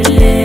you live.